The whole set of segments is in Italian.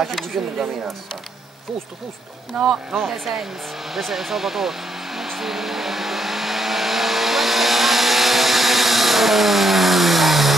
500. Ma 500 cammina sta. Fusto, fusto. No, No. De Sensi. De sei Salvatore. Non ci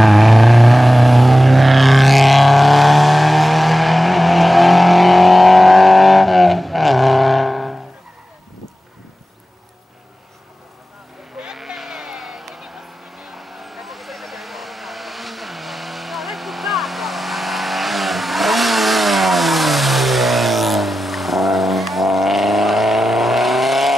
Ah.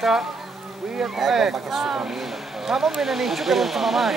È Eh, ecco. ma che su cammina. Ma non viene né giù che l'ultima mano.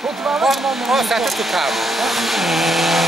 L'ultima Oh, mano non oh, sta tutto cavo. Eh,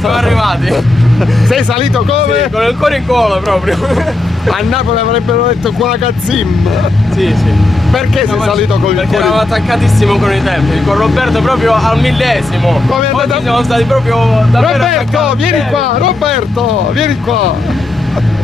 Siamo arrivati. Sei salito come? Sì, con il cuore in gola proprio. A Napoli avrebbero detto qua Cazzim. Sì, sì. Perché sei No, ma- salito con il Perché cuore? eravamo attaccatissimo con i tempi, con Roberto proprio al millesimo. Come è Oggi andata- siamo stati proprio davvero Roberto, attaccati. vieni Eh, qua, Roberto, vieni qua.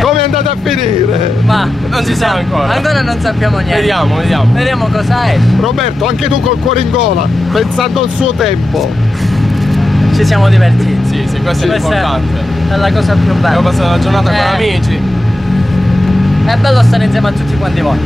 Come è andata a finire? Ma Non si sa ancora. ancora non sappiamo niente. Vediamo, vediamo. Vedremo cosa è. Roberto, anche tu col cuore in gola, pensando al suo tempo. Ci siamo divertiti. Sì, sì, questo è Questa l'importante. è la cosa più bella. Abbiamo passato la giornata con Eh. amici. È bello stare insieme a tutti quanti voi.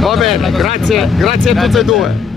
Va bene, grazie, grazie a tutte e due.